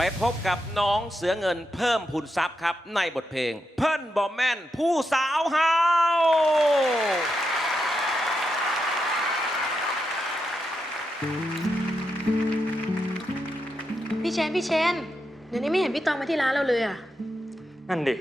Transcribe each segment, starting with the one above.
ไปพบกับน้องเสือเงินเพิ่มพูนทรัพย์ครับ ในบทเพลง เพิ่นบอแม่นผู้สาวเฮาพี่เชนพี่เชนเดี๋ยวนี้ไม่เห็นพี่ตองมาที่ร้านเราเลยอะ นั่นดิ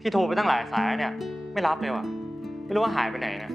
พี่โทรไปตั้งหลายสายแล้วเนี่ย ไม่รับเลยว่ะ ไม่รู้ว่าหายไปไหนนะ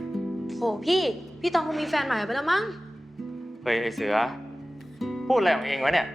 โหพี่ พี่ตองคงมีแฟนใหม่ไปแล้วมั้ง เฮ้ยไอเสือ พูดอะไรของเองวะเนี่ย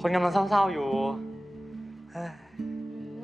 คนกำลังเศร้าๆอยู่เฮ้ย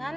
งั้น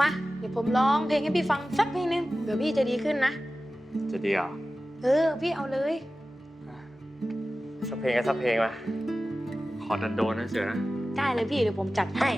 มา เดี๋ยวผมร้องเพลงให้พี่ฟังสักเพลงหนึงเดี๋ยวพี่จะดีขึ้นนะ จะดีเหรอเออ พี่เอาเลย สักเพลงก็สักเพลงมาขอดันโดนนะเสือนะ ได้เลยพี่เดี๋ยวผมจัดให้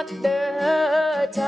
กคักเด้อใจ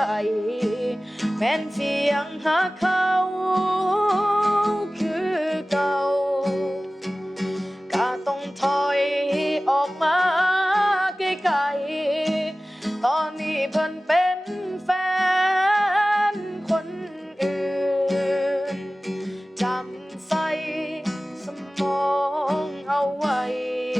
แม่นเสียงหาเขา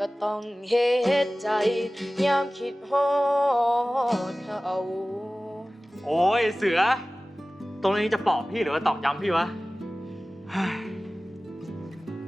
ก็ต้องเฮ็ดใจ ยามคิดฮอดเขาโอ้ยเสือ ตรงนี้จะปลอบพี่หรือว่าตอกย้ำพี่วะ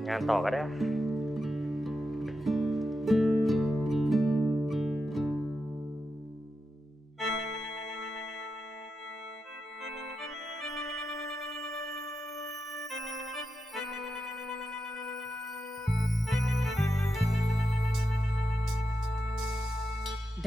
งานต่อก็ได้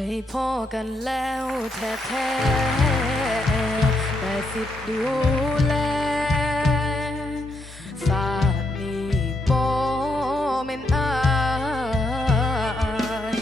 ได้พ่อกันแล้วแท้ๆแต่สิดูแลสาดนี้บ่แม่นอาย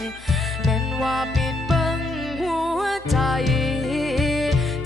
แม่นว่าปิดเบิ่งหัวใจ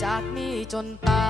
จากนี้จนตา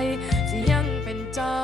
ย สิยังเป็นเจ้า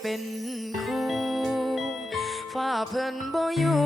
เป็นครูฝ้าเพิ่นบ่อยู่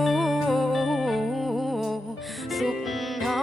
สุขเฮา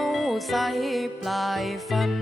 ใส่ปลายฟัน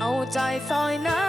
เอาใจซอยน้า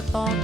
ก็ต้อง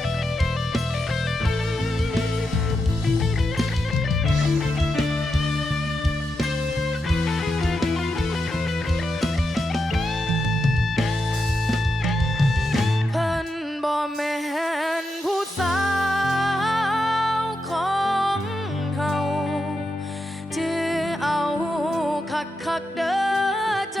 ใจ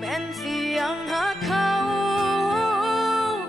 เป็นเสียงหาเขา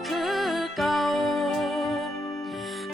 คือเก่า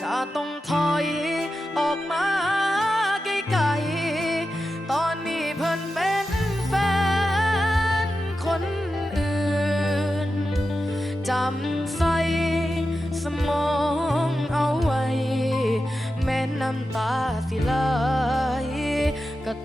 ก็ต้องถอย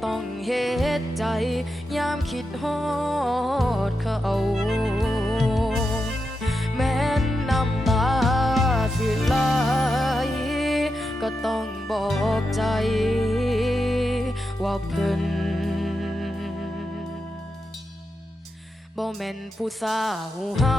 ต้องเฮ็ดใจ ยามคิดฮอดเขาแม้น้ำตาสิไหลก็ต้องบอกใจ ว่าเพิ่นบ่แม่นผู้สาวเฮา